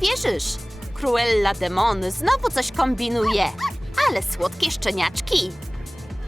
uwierzysz. Cruella Demon znowu coś kombinuje. Ale słodkie szczeniaczki.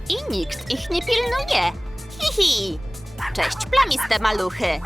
I nikt ich nie pilnuje. Hihi. Cześć, plamiste maluchy.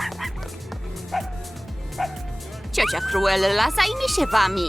Ciocia Cruella zajmie się wami.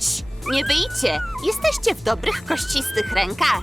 Cii, nie wyjdźcie. Jesteście w dobrych, kościstych rękach.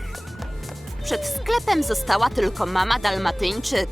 Przed sklepem została tylko mama dalmatyńczyk.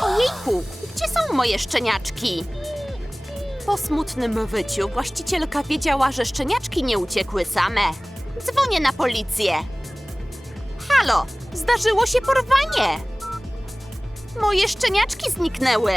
Ojejku, gdzie są moje szczeniaczki? Po smutnym wyciu właścicielka wiedziała, że szczeniaczki nie uciekły same. Dzwonię na policję. Halo, zdarzyło się porwanie. Moje szczeniaczki zniknęły.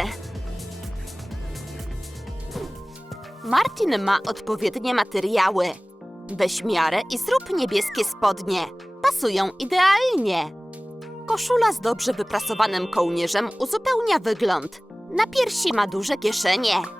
Martin ma odpowiednie materiały. Weź miarę i zrób niebieskie spodnie. Pasują idealnie. Koszula z dobrze wyprasowanym kołnierzem uzupełnia wygląd. Na piersi ma duże kieszenie.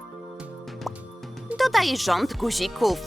Dodaj rząd guzików.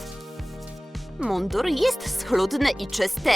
Mundur jest schludny i czysty.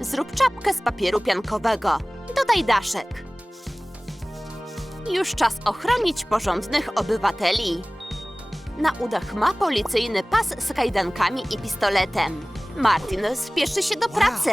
Zrób czapkę z papieru piankowego. Dodaj daszek. Już czas ochronić porządnych obywateli. Na udach ma policyjny pas z kajdankami i pistoletem. Martin spieszy się do pracy.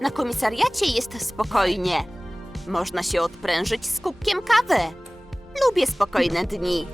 Na komisariacie jest spokojnie. Można się odprężyć z kubkiem kawy. Lubię spokojne dni.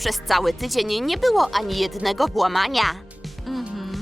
Przez cały tydzień nie było ani jednego włamania.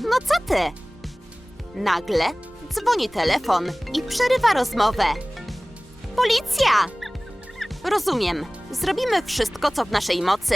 No co ty? Nagle dzwoni telefon i przerywa rozmowę. Policja! Rozumiem. Zrobimy wszystko, co w naszej mocy.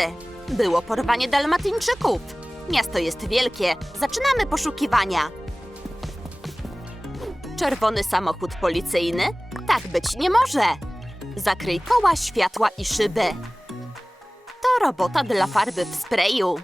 Było porwanie dalmatyńczyków. Miasto jest wielkie. Zaczynamy poszukiwania. Czerwony samochód policyjny? Tak być nie może. Zakryj koła, światła i szyby. To robota dla farby w sprayu.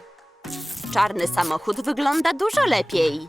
Czarny samochód wygląda dużo lepiej.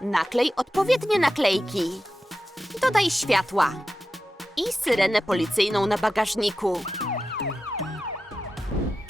Naklej odpowiednie naklejki. Dodaj światła. I syrenę policyjną na bagażniku.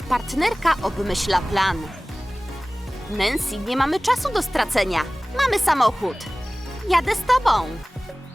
Partnerka obmyśla plan. Nancy, nie mamy czasu do stracenia. Mamy samochód. Jadę z tobą.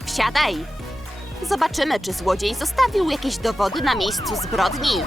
Wsiadaj. Zobaczymy, czy złodziej zostawił jakieś dowody na miejscu zbrodni.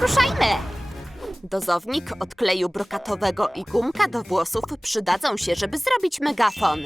Ruszajmy! Dozownik od kleju brokatowego i gumka do włosów przydadzą się, żeby zrobić megafon.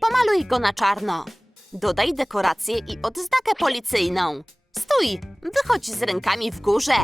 Pomaluj go na czarno. Dodaj dekorację i odznakę policyjną. Stój! Wychodź z rękami w górze.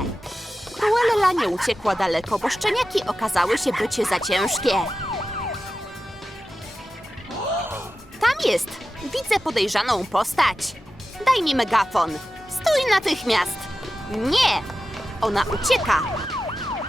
Cruella nie uciekła daleko, bo szczeniaki okazały się być za ciężkie. Tam jest! Widzę podejrzaną postać. Daj mi megafon. Stój natychmiast! Nie! Ona ucieka.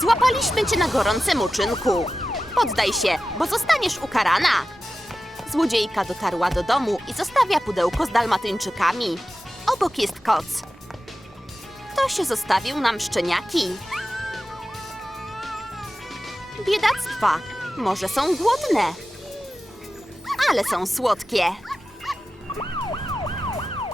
Złapaliśmy cię na gorącym uczynku. Poddaj się, bo zostaniesz ukarana. Złodziejka dotarła do domu i zostawia pudełko z dalmatyńczykami. Obok jest koc. Ktoś zostawił nam szczeniaki. Biedactwa. Może są głodne. Ale są słodkie.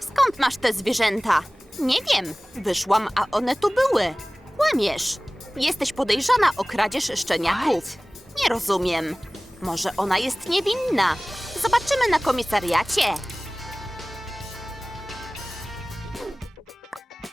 Skąd masz te zwierzęta? Nie wiem. Wyszłam, a one tu były. Kłamiesz. Jesteś podejrzana o kradzież szczeniaków. Nie rozumiem. Może ona jest niewinna. Zobaczymy na komisariacie.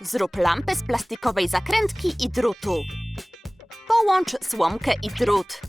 Zrób lampę z plastikowej zakrętki i drutu. Połącz słomkę i drut.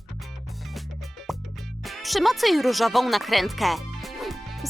Przymocuj różową nakrętkę.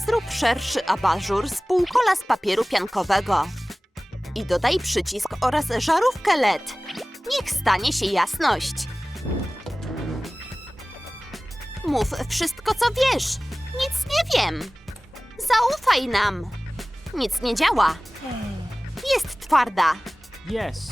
Zrób szerszy abażur z półkola z papieru piankowego. I dodaj przycisk oraz żarówkę LED. Niech stanie się jasność. Mów wszystko, co wiesz. Nic nie wiem. Zaufaj nam. Nic nie działa. Jest twarda. Yes.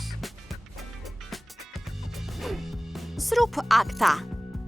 Zrób akta.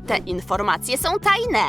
Te informacje są tajne.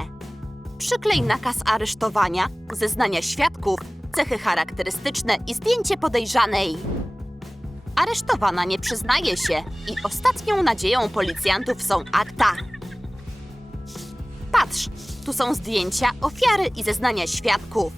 Przyklej nakaz aresztowania, zeznania świadków, cechy charakterystyczne i zdjęcie podejrzanej. Aresztowana nie przyznaje się i ostatnią nadzieją policjantów są akta. Patrz, tu są zdjęcia, ofiary i zeznania świadków.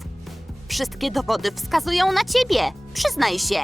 Wszystkie dowody wskazują na ciebie. Przyznaj się.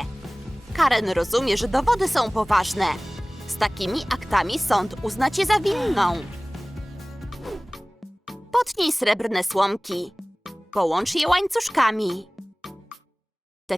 Karen rozumie, że dowody są poważne. Z takimi aktami sąd uzna cię za winną. Potnij srebrne słomki. Połącz je łańcuszkami.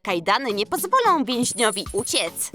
Kajdany nie pozwolą więźniowi uciec.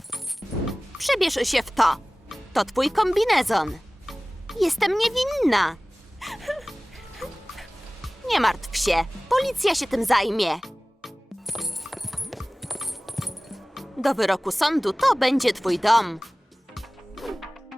Przebierz się w to. To twój kombinezon. Jestem niewinna. Nie martw się, policja się tym zajmie. Do wyroku sądu to będzie twój dom.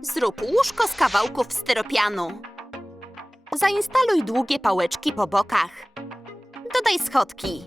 Zrób łóżko z kawałków styropianu. Zainstaluj długie pałeczki po bokach. Dodaj schodki.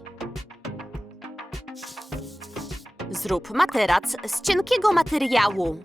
Zrób materac z cienkiego materiału.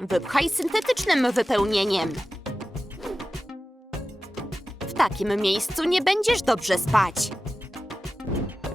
Wypchaj syntetycznym wypełnieniem. W takim miejscu nie będziesz dobrze spać.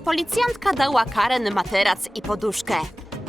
Policjantka dała Karen materac i poduszkę.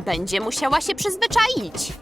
Będzie musiała się przyzwyczaić.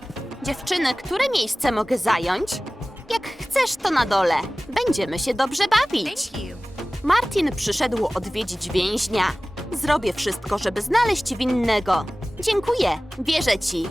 Dziewczyny, które miejsce mogę zająć? Jak chcesz, to na dole. Będziemy się dobrze bawić. Martin przyszedł odwiedzić więźnia. Zrobię wszystko, żeby znaleźć winnego. Dziękuję, wierzę ci.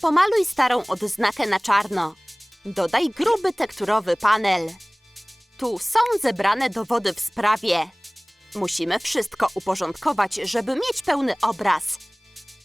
Pomaluj starą odznakę na czarno. Dodaj gruby tekturowy panel. Tu są zebrane dowody w sprawie. Musimy wszystko uporządkować, żeby mieć pełny obraz.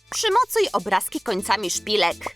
Przymocuj obrazki końcami szpilek.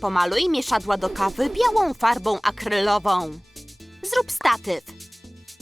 Pomaluj mieszadła do kawy białą farbą akrylową. Zrób statyw.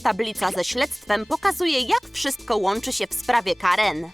Tablica ze śledztwem pokazuje, jak wszystko łączy się w sprawie Karen.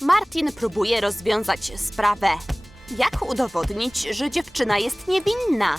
Martin próbuje rozwiązać sprawę. Jak udowodnić, że dziewczyna jest niewinna?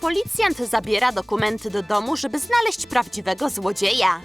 Policjant zabiera dokumenty do domu, żeby znaleźć prawdziwego złodzieja.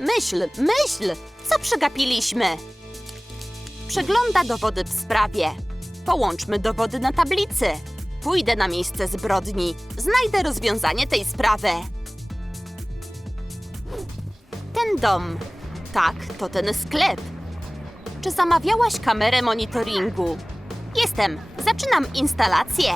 Myśl, myśl! Co przegapiliśmy? Przegląda dowody w sprawie. Połączmy dowody na tablicy. Pójdę na miejsce zbrodni. Znajdę rozwiązanie tej sprawy. Dom. Tak, to ten sklep. Czy zamawiałaś kamerę monitoringu? Jestem. Zaczynam instalację.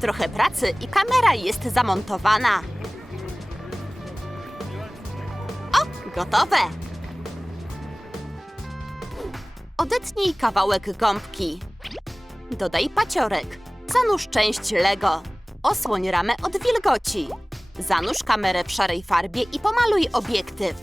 Trochę pracy i kamera jest zamontowana. O, gotowe. Odetnij kawałek gąbki. Dodaj paciorek. Zanurz część Lego. Osłoń ramę od wilgoci. Zanurz kamerę w szarej farbie i pomaluj obiektyw.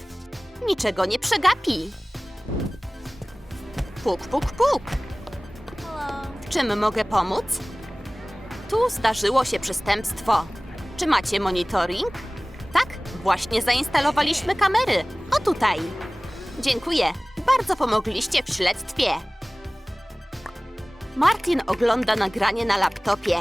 Niczego nie przegapi. Puk, puk, puk. W czym mogę pomóc? Tu zdarzyło się przestępstwo. Czy macie monitoring? Tak, właśnie zainstalowaliśmy kamery. O tutaj. Dziękuję. Bardzo pomogliście w śledztwie. Martin ogląda nagranie na laptopie.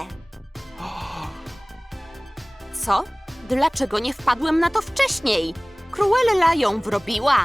Co? Dlaczego nie wpadłem na to wcześniej? Cruella ją wrobiła.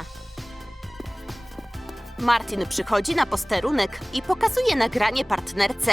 Martin przychodzi na posterunek i pokazuje nagranie partnerce.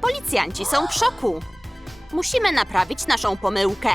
Policjanci są w szoku. Musimy naprawić naszą pomyłkę.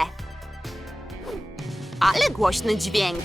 Ale głośny dźwięk.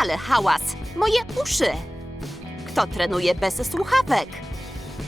Ale hałas. Moje uszy. Kto trenuje bez słuchawek?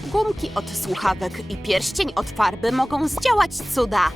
Gumki od słuchawek i pierścień od farby mogą zdziałać cuda.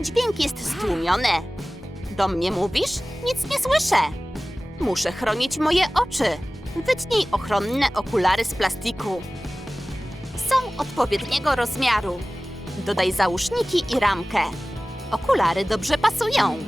Dźwięk jest stłumiony. Do mnie mówisz? Nic nie słyszę. Muszę chronić moje oczy. Wytnij ochronne okulary z plastiku. Są odpowiedniego rozmiaru. Dodaj załóżniki i ramkę. Okulary dobrze pasują.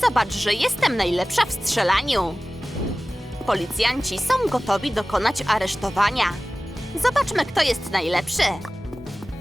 Zobacz, że jestem najlepsza w strzelaniu. Policjanci są gotowi dokonać aresztowania. Zobaczmy, kto jest najlepszy.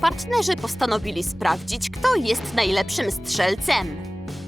Partnerzy postanowili sprawdzić, kto jest najlepszym strzelcem.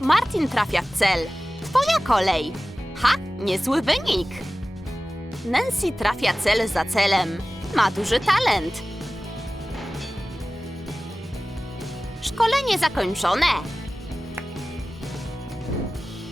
Martin trafia w cel. Twoja kolej. Ha, niezły wynik. Nancy trafia cel za celem. Ma duży talent. Szkolenie zakończone.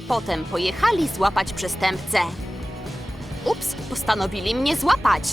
Potem pojechali złapać przestępcę. Ups, postanowili mnie złapać.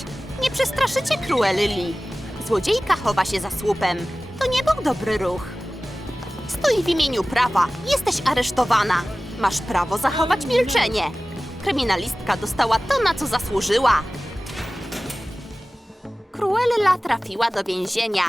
Nie przestraszycie Cruelli Lee. Złodziejka chowa się za słupem. To nie był dobry ruch. Stój w imieniu prawa. Jesteś aresztowana. Masz prawo zachować milczenie. Kryminalistka dostała to, na co zasłużyła. Cruella trafiła do więzienia.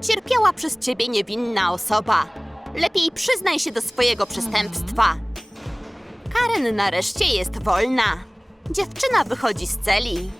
Cierpiała przez ciebie niewinna osoba. Lepiej przyznaj się do swojego przestępstwa. Karen nareszcie jest wolna. Dziewczyna wychodzi z celi.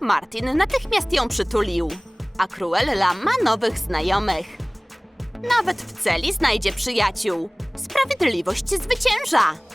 Martin natychmiast ją przytulił, a Cruella ma nowych znajomych. Nawet w celi znajdzie przyjaciół. Sprawiedliwość zwycięża.